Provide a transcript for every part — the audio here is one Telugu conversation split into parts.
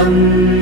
Come.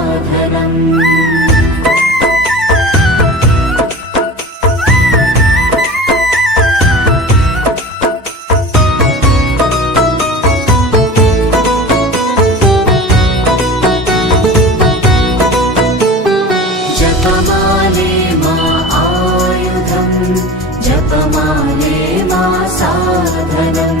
साधनम्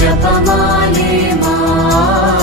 जपमाले मा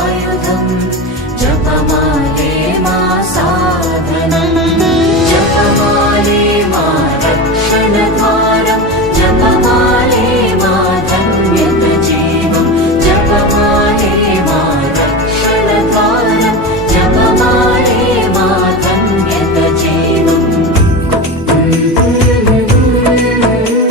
आयुधम् जपमाले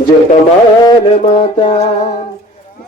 జపమాల మాత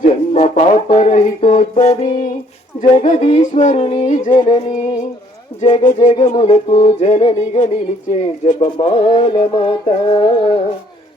జన్మ పాపరహితోద్భవి జగదీశ్వరుని జనని జగ జగములకు జననిగా నిలిచే జపమాల మాత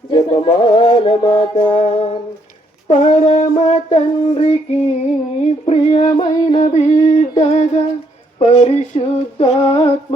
జపమాల మాత. పరమ తండ్రికి ప్రియమైన బిడ్డగా పరిశుద్ధాత్మ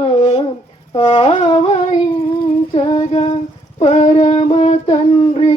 ఆవహించగా పరమ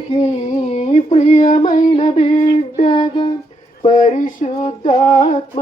తండ్రికి ప్రియమైన బిడ్డగా పరిశుద్ధాత్మ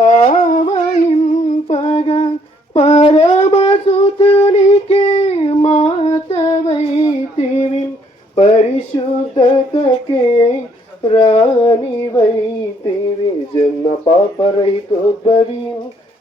ఆవహింపగా పరమసుతునికి మాతవైతివి. పరిశుద్ధతకే రాణివైతివి. జన్మ పాపరైతోద్భవి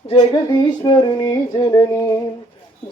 జగదీశ్వరుని జననీ.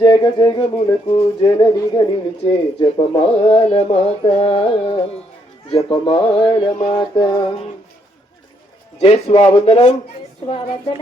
జగ జగములకు జననిగా నిలిచే జపమాల మాత జపమాల మాత. జయ స్వావందనం.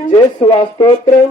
జయ స్వాస్తోత్రం.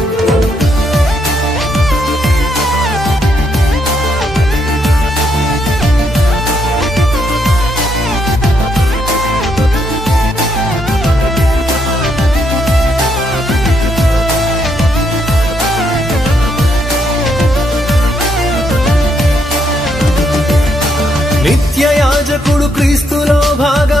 యాజకుడు క్రీస్తులో భాగం.